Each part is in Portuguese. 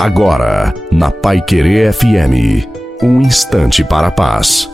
Agora, na Pai Querer FM, um instante para a paz.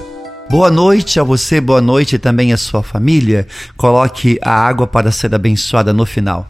Boa noite a você, boa noite também à sua família. Coloque a água para ser abençoada no final.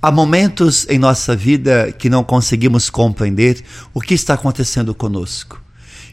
Há momentos em nossa vida que não conseguimos compreender o que está acontecendo conosco.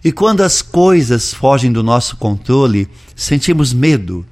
E quando as coisas fogem do nosso controle, sentimos medo,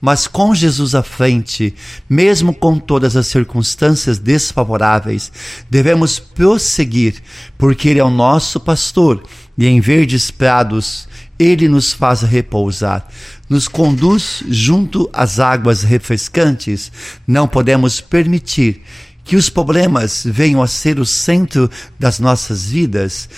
mas com Jesus à frente, mesmo com todas as circunstâncias desfavoráveis, devemos prosseguir, porque Ele é o nosso pastor e em verdes prados Ele nos faz repousar, nos conduz junto às águas refrescantes. Não podemos permitir que os problemas venham a ser o centro das nossas vidas.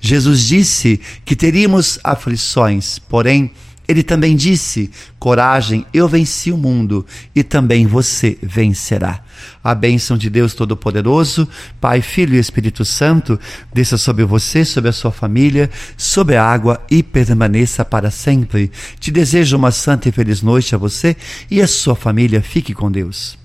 Jesus disse que teríamos aflições, porém, ele também disse: Coragem, eu venci o mundo e também você vencerá. A bênção de Deus Todo-Poderoso, Pai, Filho e Espírito Santo, desça sobre você, sobre a sua família, sobre a água e permaneça para sempre. Te desejo uma santa e feliz noite a você e a sua família. Fique com Deus.